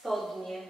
spodnie,